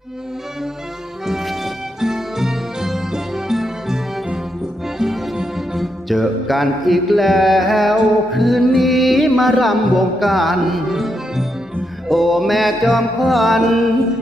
เจอกันอีกแล้ว คืนนี้มารำวงกันโอ้แม่จอมขวัญ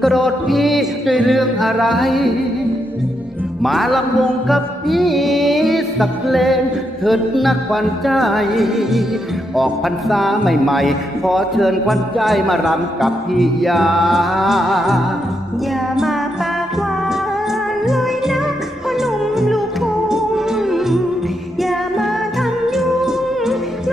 โกรธพี่ด้วยเรื่องอะไร มาลำวงกับพี่สักเพลงเถิดนักขวัญใจ ออกพรรษาใหม่ๆ ขอเชิญขวัญใจมารำกับพี่ยา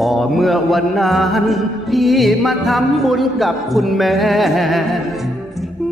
อ๋อเมื่อวันนั้นพี่มาทำบุญกับคุณแม่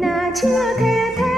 น่าเชื่อแท้แท้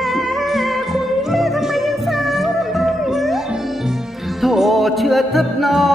ๆคุณแม่ทำไมยังสาวรำพันนะโทษเชื่อเถิดน้อ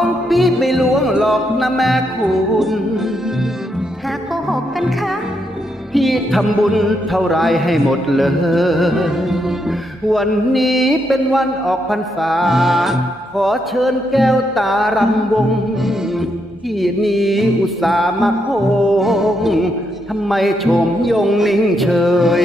ง พี่ไม่ลวงหรอกนะแม่คุณ หากโกหกกันคะพี่ทำบุญเท่าไรให้หมดเลย วันนี้เป็นวันออกพรรษา ขอเชิญแก้วตารำวง ที่นี้อุตส่าห์มาโคงทำไมชมยงนิ่งเฉย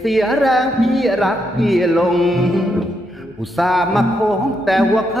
เสียแรงพี่รักพี่ลง อุตส่าห์มาโค้งแต่ว่าค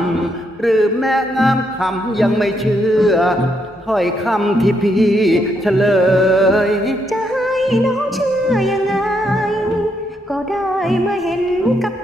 ำหรือแม่งามคำยังไม่เชื่อถ้อยคำที่พี่เฉลย จะให้น้องเชื่อยังไง ก็ได้เมื่อเห็นกับ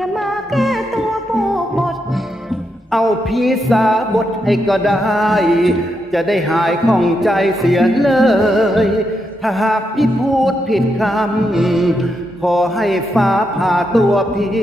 อย่ามาแก้ตัวโปกบท เอาพี่สาบทให้ก็ได้ จะได้หายข้องใจเสียเลย ถ้าหากพี่พูดผิดคำ ขอให้ฟ้าผ่าตัวพี่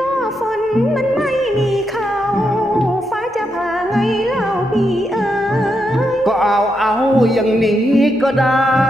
ก็ฝนมันไม่มีเขาฟ้าจะผ่าไงเล่าพี่เอ๋ยก็เอาเอาอย่างนี้ก็ได้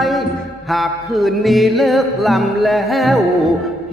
หากคืนนี้เลิกลำแล้ว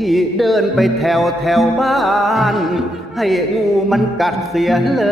พี่เดินไปแถวแถวบ้าน ให้งูมันกัดเสียเล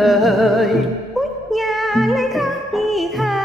ยอุ๊ยอย่าเลยค่ะพี่ค่ะ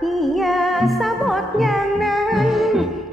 พี่อย่าสะบดอย่างนั้น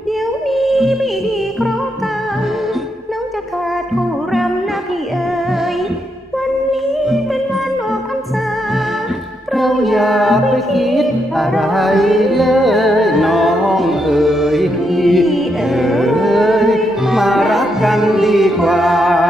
เดี๋ยวนี้ไม่ดีครบกันน้องจะขาดผู้รำนะพี่เอ๋ยวันนี้เป็นวันออกพรรษาเราอย่าไปคิดอะไรเลยันดีกว่า